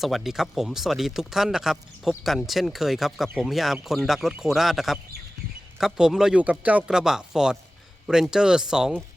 สวัสดีครับผมสวัสดีทุกท่านนะครับ พบกันเช่นเคยครับกับผมพี่อาร์มคนรักรถโคราชนะครับ ครับผมเราอยู่กับเจ้ากระบะ Ford Ranger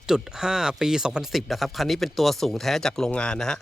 2.5 ปี 2010 นะครับ คันนี้เป็นตัวสูงแท้จากโรงงานนะฮะ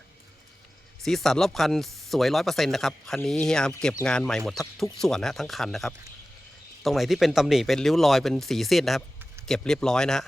สีสันรอบคันสวย 100%นะครับ คันนี้พี่อาร์มเก็บงานใหม่หมดทั้งทุกส่วนนะฮะทั้งคันนะครับ ตรงไหนที่เป็นตำหนิเป็นริ้วรอยเป็นสีซีดนะครับ เก็บเรียบร้อยนะฮะ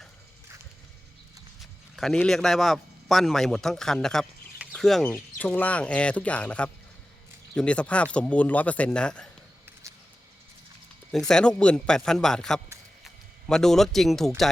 คันนี้เรียกได้ว่าปั้นใหม่หมดทั้งคันนะครับ เครื่องช่วงล่างแอร์ทุกอย่างนะครับ อยู่ในสภาพสมบูรณ์ร้อยเปอร์เซ็นต์นะฮะหนึ่งแสนหกหมื่นแปดพันบาทครับ มาดูรถจริงถูกใจ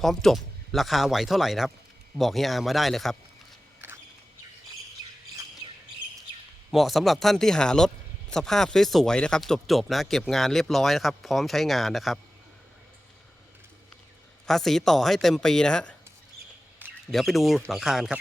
พร้อมจบราคาไหวเท่าไหร่นะครับ บอกเฮียอาร์มาได้เลยครับ เหมาะสำหรับท่านที่หารถสภาพสวยๆนะครับ จบๆนะ เก็บงานเรียบร้อยนะครับ พร้อมใช้งานนะครับ ภาษีต่อให้เต็มปีนะฮะเดี๋ยวไปดูหลังคากันครับ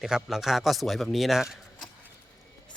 นี่ครับหลังคาก็สวยแบบนี้นะฮะ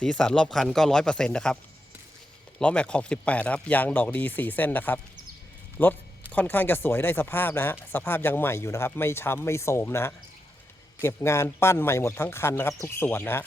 สีสันรอบคันก็ร้อยเปอร์เซ็นต์นะครับล้อแม็กขอบ 18 นะครับ ยางดอกดี 4 เส้นนะครับ รถค่อนข้างจะสวยได้สภาพนะฮะ สภาพยังใหม่อยู่นะครับ ไม่ช้ำไม่โทรมนะฮะ เก็บงานปั้นใหม่หมดทั้งคันนะครับ ทุกส่วนนะฮะ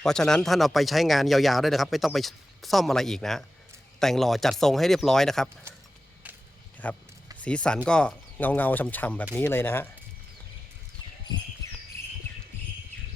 เพราะฉะนั้นท่านเอาไปใช้งานยาวๆได้เลยครับ ไม่ต้องไปซ่อมอะไรอีกนะ แต่งหล่อจัดทรงให้เรียบร้อยนะครับ นะครับ สีสันก็เงาเงาๆช่ำๆแบบนี้เลยนะฮะ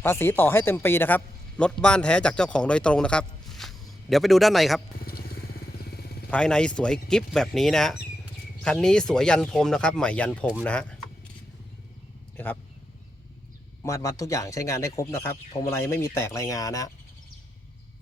ภาษีต่อให้เต็มปีนะครับ รถบ้านแท้จากเจ้าของโดยตรงนะครับ เดี๋ยวไปดูด้านในครับ ภายในสวยกิฟแบบนี้นะฮะคันนี้สวยยันพรมนะครับ ใหม่ยันพรมนะฮะนะครับมาดวัดทุกอย่างใช้งานได้ครบนะครับพวงมาลัยไม่มีแตกรายงานนะฮะ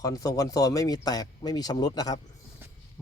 คอนโซลคอนโซลไม่มีแตกไม่มีชำรุดนะครับ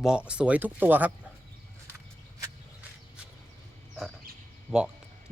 เบาะสวยทุกตัวครับเบาะ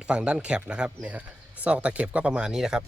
ฝั่งด้านแคบนะครับเนี่ยฮะซอกตะเข็บก็ประมาณนี้นะครับ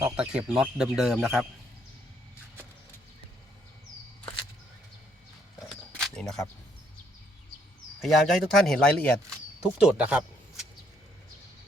ซอกตะเข็บน็อตเดิมๆนะครับ นี่นะครับ พยายามจะให้ทุกท่านเห็นรายละเอียดทุกจุดนะครับ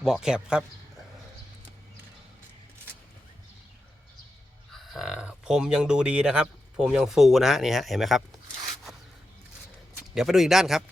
เบาะแคบครับอ่าพรมยังดูดีนะครับพรมยังฟูนะฮะนี่ฮะเห็นไหมครับ เดี๋ยวไปดูอีกด้านครับ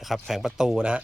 นะครับแผงประตูนะฮะ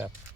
ครับ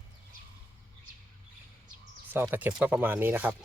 ซอกตะเข็บก็ประมาณนี้นะครับ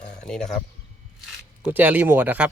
อ่านี่นะครับ กุญแจรีโมทนะครับ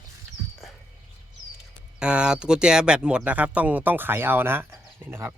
อ่ากุญแจแบตหมดนะครับ ต้องต้องไขเอานะฮะนี่นะครับ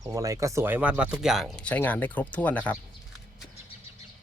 พวงมาลัยก็สวยมาดวัดทุกอย่างใช้งานได้ครบถ้วนนะครับ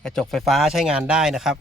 กระจกไฟฟ้าใช้งานได้นะครับ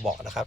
เบาะนะครับ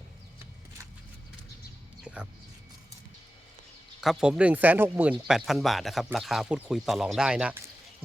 ครับผม 1 6 8 0 0 0 บาทนะครับ ราคาพูดคุยต่อรองได้นะ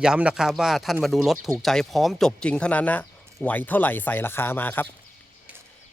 ย้ำนะครับว่าท่านมาดูรถถูกใจพร้อมจบจริงเท่านั้นนะไหวเท่าไหร่ใส่ราคามาครับ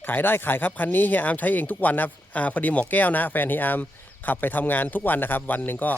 ขายได้ขายครับ คันนี้เฮียอาร์มใช้เองทุกวันนะอ่าพอดีหมอแก้วนะ แฟนเฮียอาร์มขับไปทำงานทุกวันนะครับ วันหนึ่งก็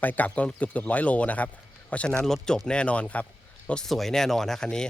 ไปกลับก็เกือบเกือบร้อยโลนะครับ เพราะฉะนั้นรถจบแน่นอนครับ รถสวยแน่นอนนะคันนี้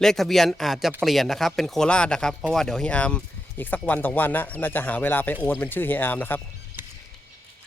เลขทะเบียนอาจจะเปลี่ยนนะครับเป็นโคราชนะครับ เพราะว่าเดี๋ยวเฮียอาร์มอีกสักวันสองวันนะน่าจะหาเวลาไปโอนเป็นชื่อเฮียอาร์มนะครับ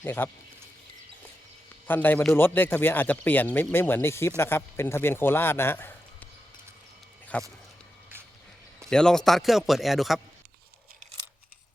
นี่ครับ ท่านใดมาดูรถเลขทะเบียนอาจจะเปลี่ยนไม่ไม่เหมือนในคลิปนะครับ เป็นทะเบียนโคราชนะฮะครับ เดี๋ยวลองสตาร์ทเครื่องเปิดแอร์ดูครับ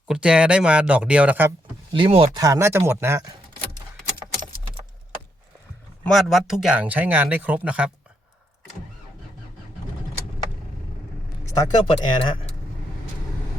กุญแจได้มาดอกเดียวนะครับ รีโมทฐานน่าจะหมดนะฮะ มาตรวัดทุกอย่างใช้งานได้ครบนะครับ สตาร์ทเครื่องเปิดแอร์นะฮะ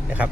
นะครับ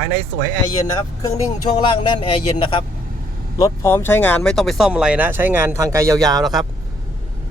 ายในสวยแอร์เย็นนะครับ เครื่องนิ่งช่วงล่างแน่นแอร์เย็นนะครับ รถพร้อมใช้งานไม่ต้องไปซ่อมอะไรนะ ใช้งานทางไกลยาวๆนะครับ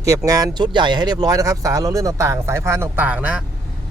เก็บงานชุดใหญ่ให้เรียบร้อยนะครับ สารเราเลื่อนต่างๆ สายพานต่างๆ นะ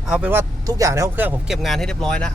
เอาเป็นว่าทุกอย่างในห้องเครื่องผมเก็บงานให้เรียบร้อยนะ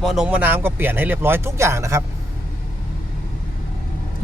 มอนงมอน้ำก็เปลี่ยนให้เรียบร้อยทุกอย่างนะครับ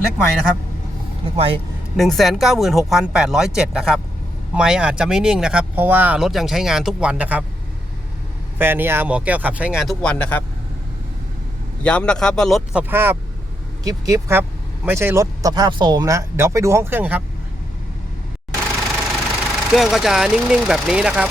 เล็กไม้นะครับ เล็กไม้หนึ่งแสนเก้าหมื่นหกพันแปดร้อยเจ็ดนะครับ ไม้อาจจะไม่นิ่งนะครับ เพราะว่ารถยังใช้งานทุกวันนะครับ แฟนนีอาหมอแก้วขับใช้งานทุกวันนะครับ ย้ำนะครับว่ารถสภาพกิฟกิฟครับ ไม่ใช่รถสภาพโทรมนะ เดี๋ยวไปดูห้องเครื่องครับ เครื่องก็จะนิ่งๆแบบนี้นะครับ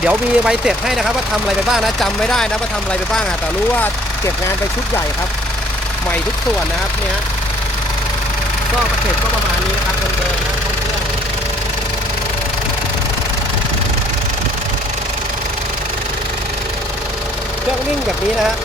เดี๋ยวมีใบเสร็จให้นะครับ ว่าทำอะไรไปบ้างนะจำไม่ได้นะว่าทำอะไรไปบ้างอะแต่รู้ว่าเก็บงานไปชุดใหญ่ครับ ใหม่ทุกส่วนนะครับเนี่ยก็ตะเข็บก็ประมาณนี้นะครับเดิมๆนะห้องเครื่องเครื่องนิ่งแบบนี้นะฮะ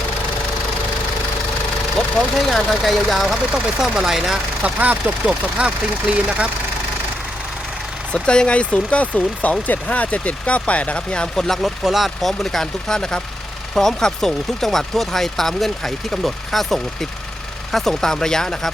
พร้อมใช้งานทางไกลยาวๆครับไม่ต้องไปซ่อมอะไรนะ สภาพจบๆ สภาพคลีนๆนะครับ สนใจยังไง 0 9 0 2 7 5 7 7 9 8 นะครับพยายามคนรักรถโคราชพร้อมบริการทุกท่านนะครับ พร้อมขับส่งทุกจังหวัดทั่วไทยตามเงื่อนไขที่กำหนดค่าส่งติดค่าส่งตามระยะนะครับ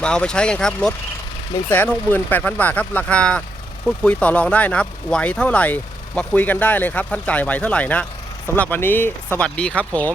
มาเอาไปใช้กันครับรถ 168,000 บาทครับราคาพูดคุยต่อรองได้นะครับ ไหวเท่าไหร่มาคุยกันได้เลยครับท่านจ่ายไหวเท่าไหร่นะสำหรับวันนี้สวัสดีครับผม